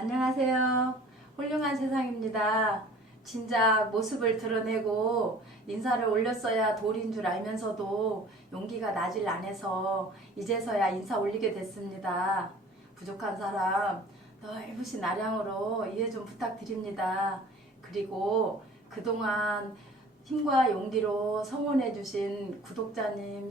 안녕하세요. 훌륭한 세상입니다. 진작 모습을 드러내고 인사를 올렸어야 도리인 줄 알면서도 용기가 나질 않아서 이제서야 인사 올리게 됐습니다. 부족한 사람 넓으신 아량으로 이해 좀 부탁드립니다. 그리고 그동안 힘과 용기로 성원해주신 구독자님,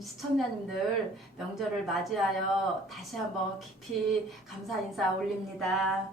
시청자님들 명절을 맞이하여 다시 한번 깊이 감사 인사 올립니다.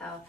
자,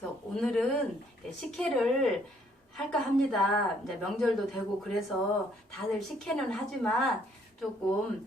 그래서 오늘은 식혜를 할까 합니다. 이제 명절도 되고 그래서 다들 식혜는 하지만 조금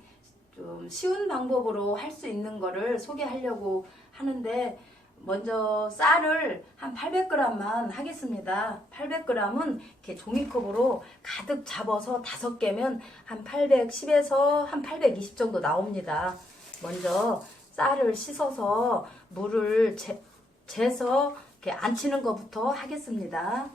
좀 쉬운 방법으로 할 수 있는 거를 소개하려고 하는데 먼저 쌀을 한 800g만 하겠습니다. 800g은 이렇게 종이컵으로 가득 잡아서 다섯 개면 한 810에서 한 820 정도 나옵니다. 먼저 쌀을 씻어서 물을 재, 재서 이렇게 안 치는 것부터 하겠습니다.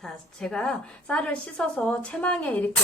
자, 제가 쌀을 씻어서 채망에 이렇게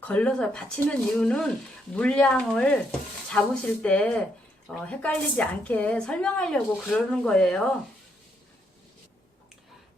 걸러서 받치는 이유는 물량을 잡으실 때 어, 헷갈리지 않게 설명하려고 그러는 거예요.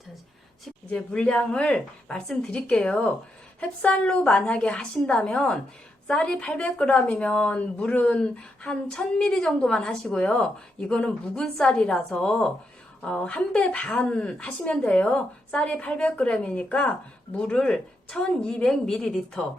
자, 시- 이제 물량을 말씀드릴게요. 햅쌀로 만약에 하신다면 쌀이 800g이면 물은 한 1000ml 정도만 하시고요. 이거는 묵은 쌀이라서 어, 한 배 반 하시면 돼요. 쌀이 800g이니까 물을 1200ml.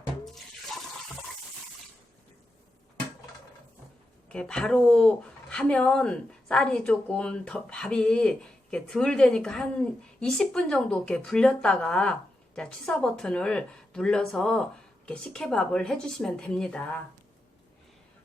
이렇게 바로 하면 쌀이 조금 더 밥이 이렇게 덜 되니까 한 20분 정도 이렇게 불렸다가 자, 취사 버튼을 눌러서 이렇게 식혜밥을 해주시면 됩니다.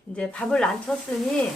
이제 밥을 안 쳤으니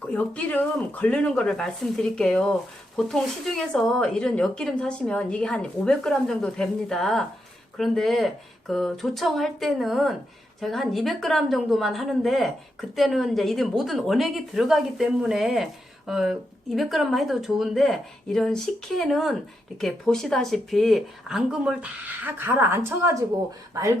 엿기름 걸르는 거를 말씀드릴게요. 보통 시중에서 이런 엿기름 사시면 이게 한 500g 정도 됩니다. 그런데 그 조청할 때는 제가 한 200g 정도만 하는데 그때는 이제 이들 모든 원액이 들어가기 때문에 어 200g만 해도 좋은데 이런 식혜는 이렇게 보시다시피 앙금을 다 갈아 앉혀 가지고 맑은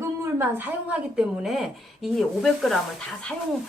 물만 사용하기 때문에 이 500g을 다 사용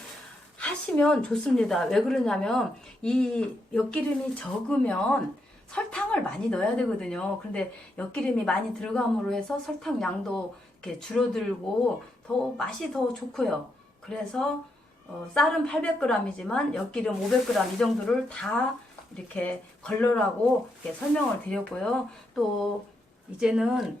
하시면 좋습니다. 왜 그러냐면 이 엿기름이 적으면 설탕을 많이 넣어야 되거든요. 근데 엿기름이 많이 들어감으로 해서 설탕 양도 이렇게 줄어들고 더 맛이 더 좋고요. 그래서 어, 쌀은 800g이지만 엿기름 500g 이 정도를 다 이렇게 걸러라고 이렇게 설명을 드렸고요. 또 이제는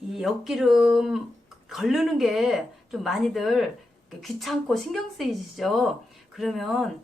이 엿기름 걸르는 게 좀 많이들 귀찮고 신경 쓰이시죠. 그러면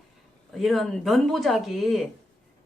이런 면보자기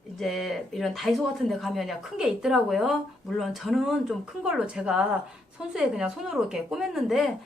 이제 이런 다이소 같은 데 가면 큰게 있더라고요. 물론 저는 좀 큰 걸로 제가 손수에 그냥 손으로 이렇게 꼬맸는데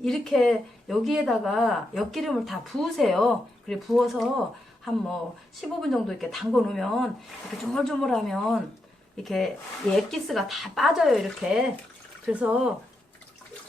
이렇게 여기에다가 엿기름을 다 부으세요. 그리고 부어서 한 뭐 15분 정도 이렇게 담궈 놓으면 이렇게 조물조물하면 이렇게 이 액기스가 다 빠져요. 이렇게. 그래서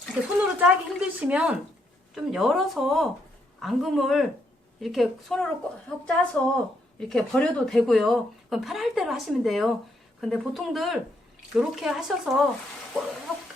이렇게 손으로 짜기 힘드시면 좀 열어서 앙금을 이렇게 손으로 꼭 짜서 이렇게 버려도 되고요. 그럼 편할 대로 하시면 돼요. 근데 보통들 이렇게 하셔서 꼭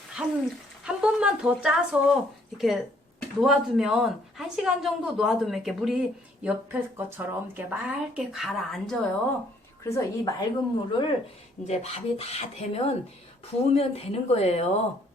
한, 한 번만 더 짜서 이렇게 놓아두면 한 시간 정도 놓아두면 이렇게 물이 옆에 것처럼 이렇게 맑게 가라앉아요. 그래서 이 맑은 물을 이제 밥이 다 되면 부으면 되는 거예요.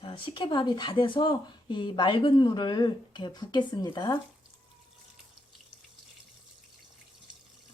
자, 식혜밥이 다 돼서 이 맑은 물을 이렇게 붓겠습니다.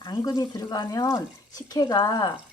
앙금이 들어가면 식혜가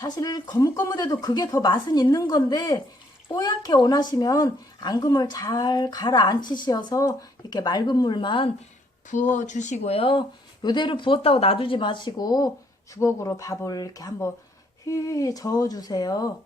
사실 거뭇거뭇해도 그게 더 맛은 있는 건데 뽀얗게 원하시면 앙금을 잘 가라앉히셔서 이렇게 맑은 물만 부어 주시고요. 요대로 부었다고 놔두지 마시고 주걱으로 밥을 이렇게 한번 휘휘 저어 주세요.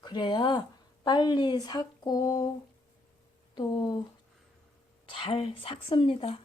그래야 빨리 삭고 또 잘 삭습니다.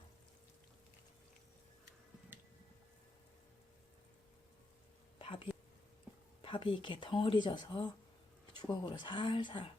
밥이 밥이 이렇게 덩어리 져서 주걱으로 살살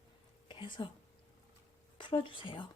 해서 풀어주세요.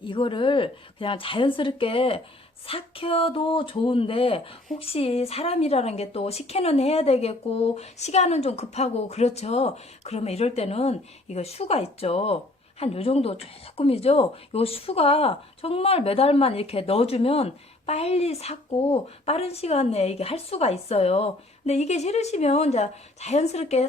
이거를 그냥 자연스럽게 삭혀도 좋은데 혹시 사람이라는 게 또 식혜는 해야 되겠고 시간은 좀 급하고 그렇죠. 그러면 이럴 때는 이거 슈가 있죠. 한 요 정도 조금이죠. 요 수가 정말 매달만 이렇게 넣어주면 빨리 삭고 빠른 시간 내에 이게 할 수가 있어요. 근데 이게 싫으시면 이제 자연스럽게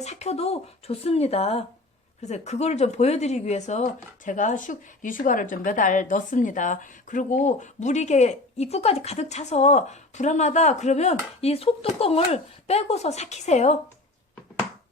삭혀도 좋습니다. 그래서 그거를 좀 보여드리기 위해서 제가 슈, 유슈가를 좀 몇 알 넣습니다. 그리고 물이 이게 입구까지 가득 차서 불안하다 그러면 이 속 뚜껑을 빼고서 삭히세요.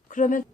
그러면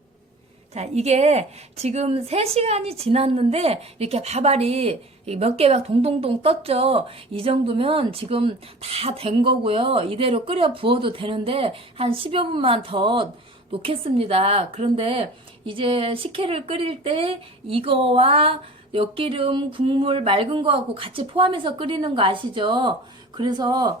자, 이게 지금 3시간이 지났는데 이렇게 밥알이 몇 개가 동동동 떴죠. 이 정도면 지금 다 된 거고요. 이대로 끓여 부어도 되는데 한 10여 분만 더 놓겠습니다. 그런데 이제 식혜를 끓일 때 이거와 엿기름 국물 맑은 거하고 같이 포함해서 끓이는 거 아시죠? 그래서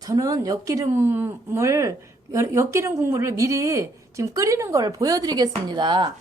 저는 엿기름을 엿- 엿기름 국물을 미리 지금 끓이는 걸 보여드리겠습니다.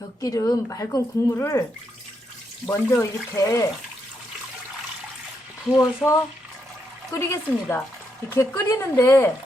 엿기름 맑은 국물을 먼저 이렇게 부어서 끓이겠습니다. 이렇게 끓이는데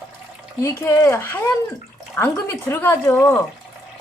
이렇게 하얀 앙금이 들어가죠.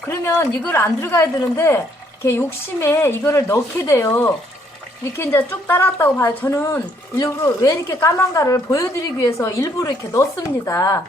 그러면 이걸 안 들어가야 되는데 이렇게 욕심에 이거를 넣게 돼요. 이렇게 이제 쭉 따랐다고 봐요. 저는 일부러 왜 이렇게 까만가를 보여드리기 위해서 일부러 이렇게 넣습니다.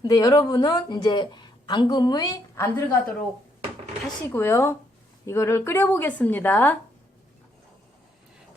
근데 여러분은 이제 앙금이 안 들어가도록 하시고요. 이거를 끓여보겠습니다.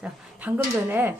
자, 방금 전에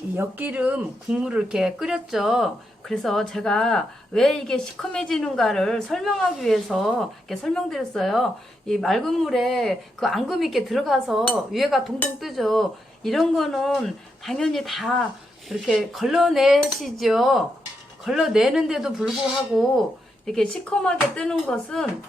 이 엿기름 국물을 이렇게 끓였죠. 그래서 제가 왜 이게 시커매지는가를 설명하기 위해서 이렇게 설명드렸어요. 이 맑은 물에 그 앙금이 이렇게 들어가서 위에가 동동 뜨죠. 이런 거는 당연히 다 이렇게 걸러내시죠. 걸러내는데도 불구하고 이렇게 시커멓게 뜨는 것은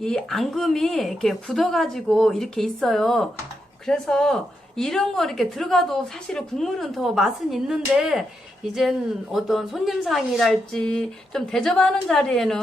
이 앙금이 이렇게 굳어가지고 이렇게 있어요. 그래서 이런 거 이렇게 들어가도 사실은 국물은 더 맛은 있는데 이젠 어떤 손님상이랄지 좀 대접하는 자리에는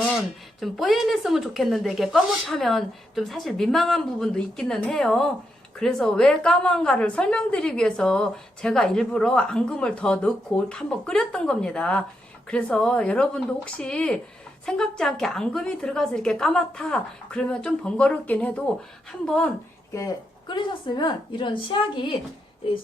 좀 뽀얀했으면 좋겠는데 이게 거뭇하면 좀 사실 민망한 부분도 있기는 해요. 그래서 왜 까만가를 설명드리기 위해서 제가 일부러 앙금을 더 넣고 한번 끓였던 겁니다. 그래서 여러분도 혹시 생각지 않게 앙금이 들어가서 이렇게 까맣다 그러면 좀 번거롭긴 해도 한번 이렇게 끓이셨으면 이런 시약이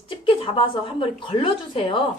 집게 잡아서 한번 걸러주세요.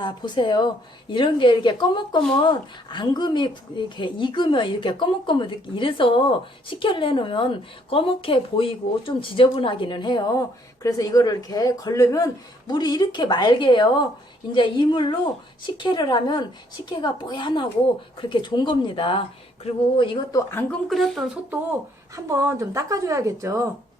자 보세요. 이런 게 이렇게 꺼뭇꺼뭇 앙금이 이렇게 익으면 이렇게 이렇게 이래서 식혜를 해놓으면 꺼멓게 보이고 좀 지저분하기는 해요. 그래서 이거를 이렇게 걸르면 물이 이렇게 맑게요. 이제 이 물로 식혜를 하면 식혜가 뽀얀하고 그렇게 좋은 겁니다. 그리고 이것도 앙금 끓였던 솥도 한번 좀 닦아줘야겠죠.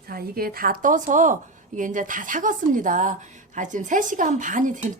자, 이게 다 떠서 이게 이제 다 사갔습니다. 아, 지금 3시간 반이 되,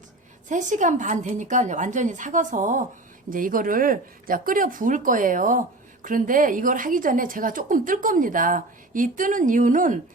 3시간 반 되니까 완전히 사가서 이제 이거를 이제 끓여 부을 거예요. 그런데 이걸 하기 전에 제가 조금 뜰 겁니다. 이 뜨는 이유는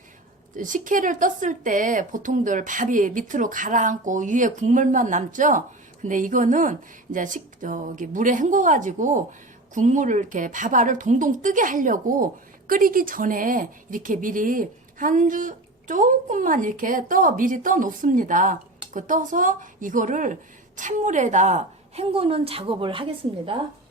식혜를 떴을 때 보통들 밥이 밑으로 가라앉고 위에 국물만 남죠. 근데 이거는 이제 식 저기 물에 헹궈 가지고 국물을 이렇게 밥알을 동동 뜨게 하려고 끓이기 전에 이렇게 미리 한주 조금만 이렇게 떠 미리 떠 놓습니다. 그 떠서 이거를 찬물에다 헹구는 작업을 하겠습니다.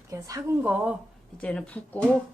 이렇게 삭은 거 이제는 붓고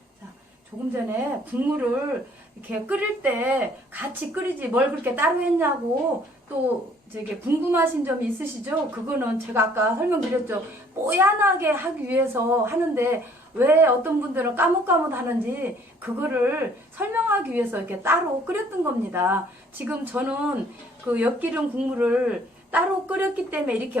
자, 조금 전에 국물을 이렇게 끓일 때 같이 끓이지 뭘 그렇게 따로 했냐고 또 저게 궁금하신 점이 있으시죠? 그거는 제가 아까 설명드렸죠. 뽀얀하게 하기 위해서 하는데 왜 어떤 분들은 까뭇까뭇 하는지 그거를 설명하기 위해서 이렇게 따로 끓였던 겁니다. 지금 저는 그 엿기름 국물을 따로 끓였기 때문에 이렇게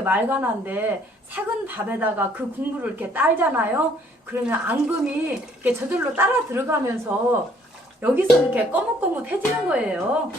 맑아난데 삭은 밥에다가 그 국물을 이렇게 딸잖아요. 그러면 앙금이 이렇게 저절로 따라 들어가면서 여기서 이렇게 꺼뭇꺼뭇해지는 거예요.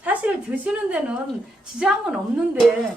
사실 드시는 데는 지장은 없는데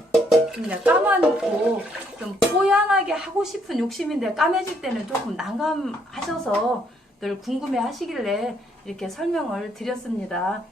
그냥 까만있고 좀 뽀얀하게 하고 싶은 욕심인데 까매질 때는 조금 난감하셔서 늘 궁금해 하시길래 이렇게 설명을 드렸습니다.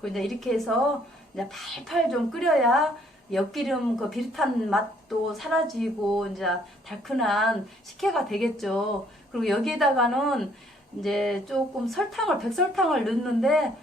그 이제 이렇게 해서 이제 팔팔 좀 끓여야 엿기름 그 비릿한 맛도 사라지고 이제 달큰한 식혜가 되겠죠. 그리고 여기에다가는 이제 조금 설탕을 백설탕을 넣는데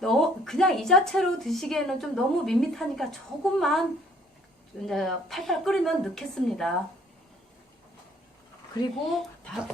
너 그냥 이 자체로 드시기에는 좀 너무 밋밋하니까 조금만 이제 팔팔 끓이면 넣겠습니다. 그리고 밥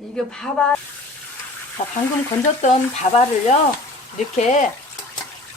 이게 밥알 자, 방금 건졌던 밥알을요 이렇게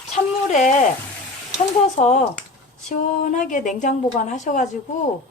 찬물에 헹궈서 시원하게 냉장 보관하셔가지고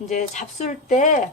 이제 잡술 때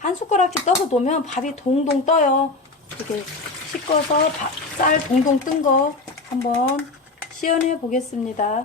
한 숟가락씩 떠서 놓으면 밥이 동동 떠요. 이렇게 씻어서 밥, 쌀 동동 뜬 거 한번 시연해 보겠습니다.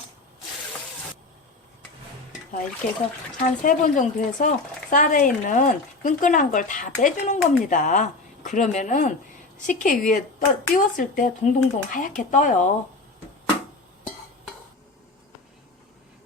자, 이렇게 해서 한 세 번 정도 해서 쌀에 있는 끈끈한 걸 다 빼주는 겁니다. 그러면은 식혜 위에 떠, 띄웠을 때 동동동 하얗게 떠요.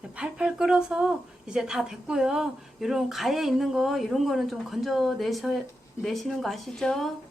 네, 팔팔 끓어서 이제 다 됐고요. 이런 가에 있는 거 이런 거는 좀 건져 내셔 내시는 거 아시죠?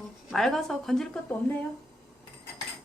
어, 맑아서 건질 것도 없네요.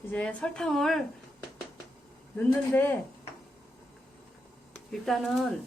이제 설탕을 넣는데 일단은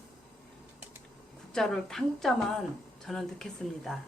국자를 한 국자만 저는 넣겠습니다.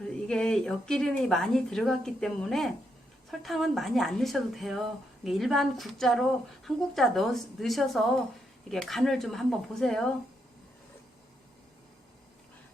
이게 엿기름이 많이 들어갔기 때문에 설탕은 많이 안 넣으셔도 돼요. 이게 일반 국자로 한 국자 넣, 넣으셔서 이게 간을 좀 한번 보세요.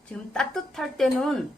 지금 따뜻할 때는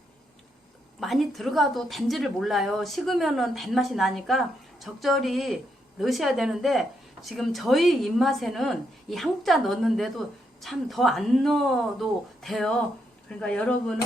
많이 들어가도 단지를 몰라요. 식으면은 단맛이 나니까 적절히 넣으셔야 되는데 지금 저희 입맛에는 이 한 국자 넣었는데도 참 더 안 넣어도 돼요. 그러니까 여러분은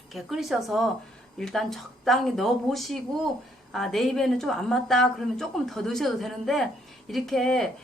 이렇게 끓이셔서 일단 적당히 넣어 보시고 아, 내 입에는 좀 안 맞다 그러면 조금 더 넣으셔도 되는데 이렇게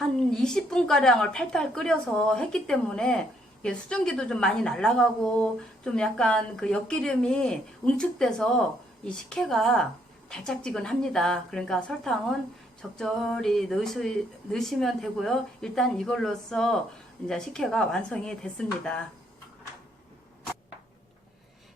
한 20분 가량을 팔팔 끓여서 했기 때문에 수증기도 좀 많이 날아가고 좀 약간 그 엿기름이 응축돼서 이 식혜가 달짝지근합니다. 그러니까 설탕은 적절히 넣으시, 넣으시면 되고요. 일단 이걸로써 이제 식혜가 완성이 됐습니다.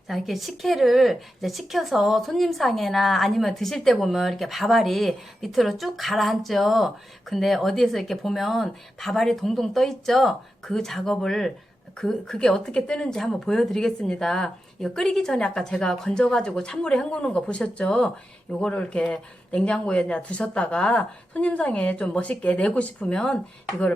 자, 이렇게 식혜를 이제 식혀서 손님상에나 아니면 드실 때 보면 이렇게 밥알이 밑으로 쭉 가라앉죠. 근데 어디에서 이렇게 보면 밥알이 동동 떠 있죠. 그 작업을 그, 그게 어떻게 뜨는지 한번 보여드리겠습니다. 이거 끓이기 전에 아까 제가 건져가지고 찬물에 헹구는 거 보셨죠? 요거를 이렇게 냉장고에 두셨다가 손님상에 좀 멋있게 내고 싶으면 이거를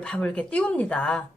밥을 이렇게 띄웁니다.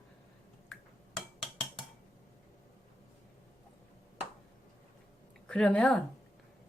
그러면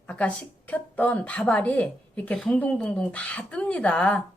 아까 식혔던 밥알이 이렇게 동동동동 다 뜹니다.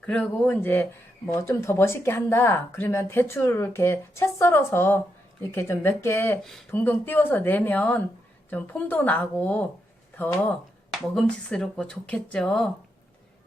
그리고 이제 뭐 좀 더 멋있게 한다. 그러면 대추를 이렇게 채 썰어서 이렇게 좀 몇 개 동동 띄워서 내면 좀 폼도 나고 더 먹음직스럽고 좋겠죠.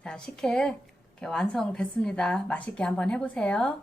자, 식혜 이렇게 완성됐습니다. 맛있게 한번 해보세요.